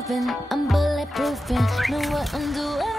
moving, I'm bulletproofing. Know what I'm doing.